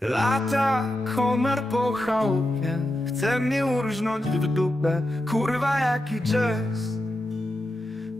Lata komar po chałupie. Chce mnie urżnąć w dupę. Kurwa jaki jazz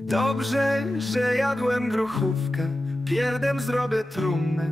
Dobrze, że jadłem grochówkę. Pierdem zrobię trumnę.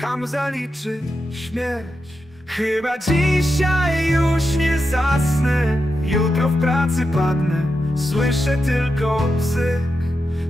Ham zaliczy śmierć Chyba dzisiaj już nie zasnę. Jutro w pracy padnę. Słyszę tylko bzyk.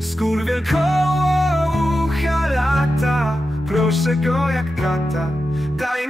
Skurwiel koło ucha lata. Proszę go jak brata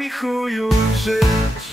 Daj mi chuju żyć.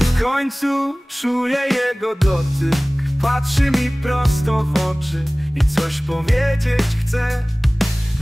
W końcu czuję jego dotyk. Patrzy mi prosto w oczy I coś powiedzieć chce.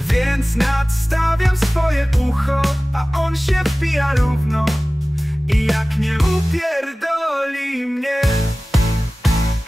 Więc nadstawiam swoje ucho A on się wpija równo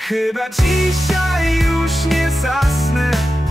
Chyba dzisiaj już nie zasnę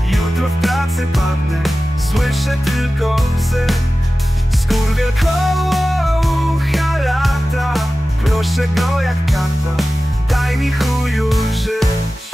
Jutro w pracy padnę Słyszę tylko psy Skurwiel koło ucha lata Proszę go jak kata Daj mi chuju żyć.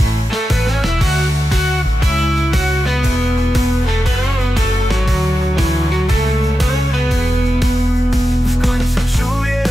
W końcu czuję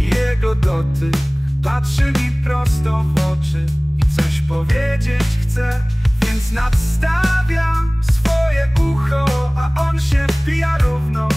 jego dotyk Patrzy mi prosto w oczy I coś powiedzieć chce Więc nadstawiam swoje ucho A on się wpija równo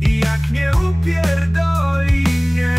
I jak mnie upierdoli mnie.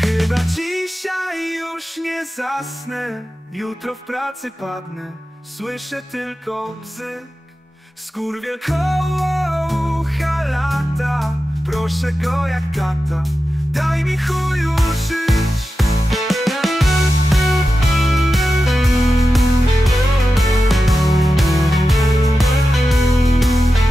Chyba dzisiaj już nie zasnę Jutro w pracy padnę Słyszę tylko bzyk Skurwiel koło ucha lata Proszę go jak kata Daj mi chuju